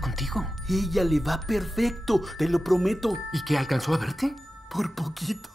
contigo. Ella le va perfecto, te lo prometo. ¿Y qué alcanzó a verte? Por poquito.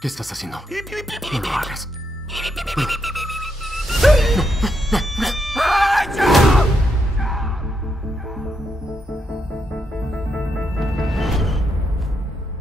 ¿Qué estás haciendo? No lo hagas.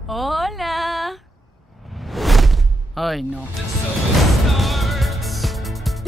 Hola. Ay, no.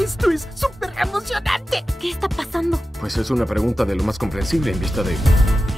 Esto es súper emocionante. ¿Qué está pasando? Pues es una pregunta de lo más comprensible en vista de...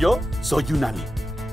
Yo soy un Ami.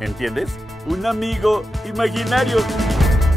¿Entiendes? Un amigo imaginario.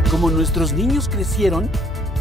Como nuestros niños crecieron,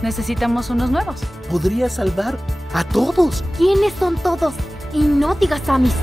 Necesitamos unos nuevos. podría salvar a todos. ¿Quiénes son todos? Y no digas Amis.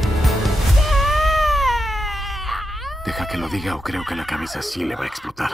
Deja que lo diga o creo que la cabeza sí le va a explotar.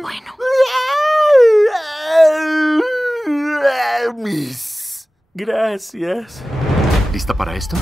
Bueno, Gracias. ¿Lista para esto?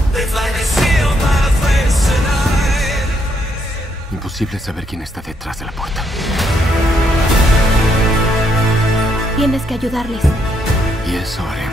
Imposible saber quién está detrás de la puerta. tienes que ayudarles. Y eso haremos.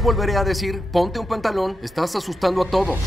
Lo volveré a decir. Ponte un pantalón. Estás asustando a todos.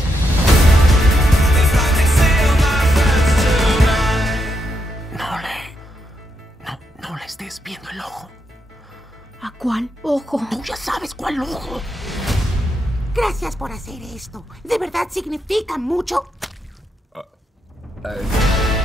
No le... No, no le estés viendo el ojo. ¿A cuál ojo? Tú ya sabes cuál ojo. Gracias por hacer esto. De verdad significa mucho. Eh,